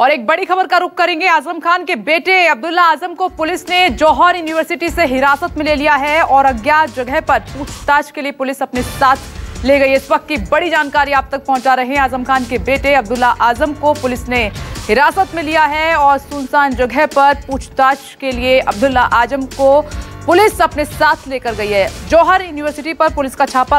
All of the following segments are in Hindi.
और एक बड़ी खबर का रुख करेंगे आज़म खान के बेटे अब्दुल्ला आज़म को पुलिस ने जौहर यूनिवर्सिटी से हिरासत में ले लिया है और अज्ञात जगह पर पूछताछ के लिए पुलिस अपने साथ ले गई इस वक्त की बड़ी जानकारी आप तक पहुँचा रहे हैं। आज़म खान के बेटे अब्दुल्ला आज़म को पुलिस ने हिरासत में लिया है और सुनसान जगह पर पूछताछ के लिए अब्दुल्ला आज़म को पुलिस अपने साथ लेकर गई है। जौहर यूनिवर्सिटी पर पुलिस का छापा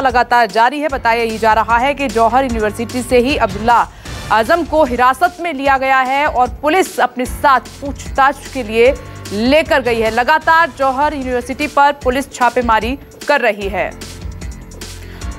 लगातार जारी है। बताया ही जा रहा है कि जौहर यूनिवर्सिटी से ही अब्दुल्ला आज़म को हिरासत में लिया गया है और पुलिस अपने साथ पूछताछ के लिए लेकर गई है। लगातार जौहर यूनिवर्सिटी पर पुलिस छापेमारी कर रही है।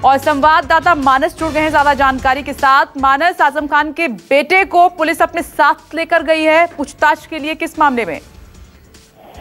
और संवाददाता मानस जुड़ गए हैं ज़्यादा जानकारी के साथ। मानस आज़म खान के बेटे को पुलिस अपने साथ लेकर गई है। पूछताछ के लिए किस मामले में?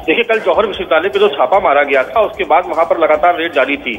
देखिए, कल जौहर विश्वविद्यालय पे जो छापा मारा गया था, उसके बाद वहाँ पर लगातार रेड जारी थी।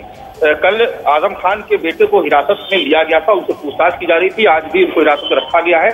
कल आज़म खान के बेटे को हिरासत में लिया गया था, उनसे पूछताछ की जा रही थी। आज भी उनको हिरासत में रखा गया है।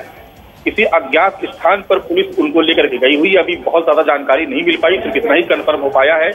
किसी अज्ञात स्थान पर पुलिस उनको लेकर के गई हुई। अभी बहुत ज़्यादा जानकारी नहीं मिल पाई, सिर्फ़ इतना ही कन्फर्म हो पाया है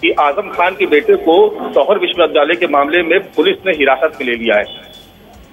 कि आज़म खान के बेटे को जौहर विश्वविद्यालय के मामले में पुलिस ने हिरासत में ले लिया है।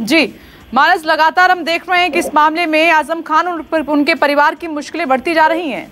जी, मानस, लगातार हम देख रहे हैं कि इस मामले में आज़म खान और उनके परिवार की मुश्किलें बढ़ती जा रही हैं।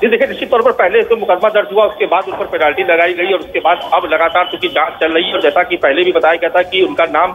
जी, देखिए, निश्चित तौर पर पहले तो मुकदमा दर्ज हुआ, उसके बाद उन पर पेनाल्टी लगाई गई और उसके बाद अब लगातार चूँकि जाँच चल रही है और जैसा कि पहले भी बताया गया था कि उनका नाम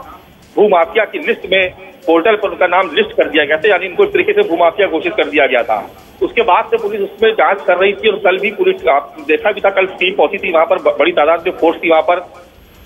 भूमाफिया की लिस्ट में पोर्टल पर उनका नाम लिस्ट कर दिया गया था, यानी इनको एक तरीके से भूमाफिया घोषित कर दिया गया था। उसके बाद से पुलिस उसमें जाँच कर रही थी और कल भी पुलिस देखा भी था, कल टीम पहुँची थी, वहाँ पर बड़ी तादाद में फोर्स थी, वहाँ पर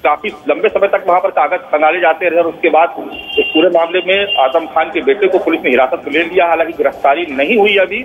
काफ़ी लंबे समय तक वहाँ पर कागज़ खंगाले जाते रहे और उसके बाद इस पूरे मामले में आज़म खान के बेटे को पुलिस ने हिरासत में ले लिया, हालाँकि गिरफ्तारी नहीं हुई अभी।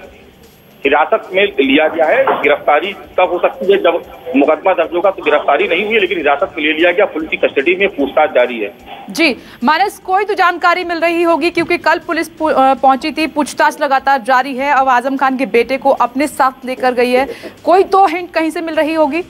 हिरासत में लिया गया है गिरफ्तारी तब हो सकती है जब मुकदमा दर्ज होगा तो गिरफ्तारी नहीं हुई लेकिन हिरासत में ले लिया गया पुलिस की कस्टडी में पूछताछ जारी है। जी मानस कोई तो जानकारी मिल रही होगी क्योंकि कल पुलिस पहुँची थी पूछताछ लगातार जारी है अब आज़म खान के बेटे को अपने साथ लेकर गई है। कोई तो हिंट कहीं से मिल रही होगी?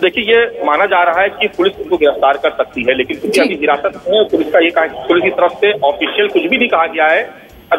देखिए ये माना जा रहा है कि पुलिस उनको गिरफ़्तार कर सकती है लेकिन क्योंकि अभी हिरासत में पुलिस का ये पुलिस की तरफ़ से ऑफिशियल कुछ भी नहीं कहा गया है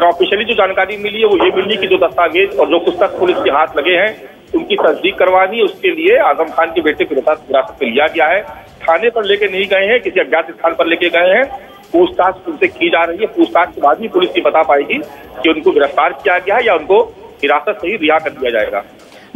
ऑफिशियली जो जानकारी मिली है, वो ये मिली कि जो दस्तावेज़ और जो पुस्तक पुलिस के हाथ लगे हैं, उनकी तस्दीक करवानी, उसके लिए आज़म खान के बेटे को हिरासत में लिया गया है। थाने पर लेके नहीं गए हैं, किसी अज्ञात स्थान पर लेके गए हैं। पूछताछ उनसे की जा रही है। पूछताछ के बाद ही पुलिस ये बता पाएगी कि उनको गिरफ़्तार किया गया है या उनको हिरासत से ही रिहा कर दिया जाएगा।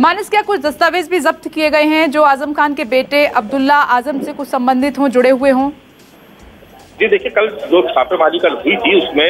मानस क्या कुछ दस्तावेज़ भी जब्त किए गए हैं जो आज़म खान के बेटे अब्दुल्ला आज़म से कुछ संबंधित हों, जुड़े हुए हों? जी देखिए कल जो छापेमारी कल हुई थी उसमें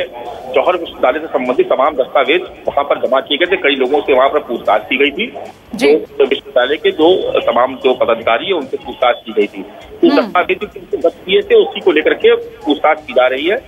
जौहर विश्वविद्यालय से संबंधित तमाम दस्तावेज़ वहाँ पर जमा किए गए थे। कई लोगों से वहाँ पर पूछताछ की गई थी। जो। विश्वविद्यालय के जो तमाम जो पदाधिकारी है उनसे पूछताछ की गई थी। उस दस्तावेज़ जब्त किए थे उसी को लेकर के पूछताछ की जा रही है।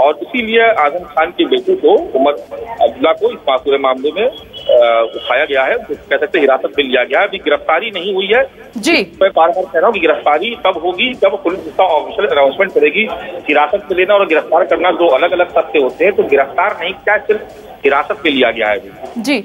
और इसीलिए आज़म खान के बेटे को उमर अब्दुल्ला को इस पूरे मामले में उठाया गया है कह सकते हिरासत में लिया गया है। अभी गिरफ्तारी नहीं हुई है। जी। मैं बार बार कह रहा हूँ की गिरफ्तारी तब होगी जब पुलिस इसका ऑफिशियल अनाउंसमेंट करेगी। हिरासत में लेना और गिरफ़्तार करना दो अलग अलग तथ्य होते हैं तो गिरफ़्तार नहीं क्या सिर्फ़ हिरासत में लिया गया है? जी।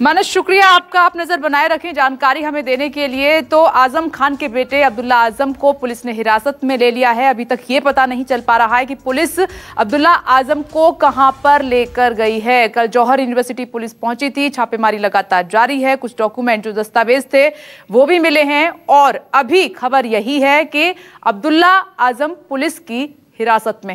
मानस शुक्रिया आपका। आप नज़र बनाए रखें जानकारी हमें देने के लिए। तो आज़म खान के बेटे अब्दुल्ला आज़म को पुलिस ने हिरासत में ले लिया है। अभी तक ये पता नहीं चल पा रहा है कि पुलिस अब्दुल्ला आज़म को कहाँ पर लेकर गई है। कल जौहर यूनिवर्सिटी पुलिस पहुँची थी। छापेमारी लगातार जारी है। कुछ डॉक्यूमेंट, जो दस्तावेज़ थे, वो भी मिले हैं। और अभी खबर यही है कि अब्दुल्ला आज़म पुलिस की हिरासत में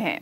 है।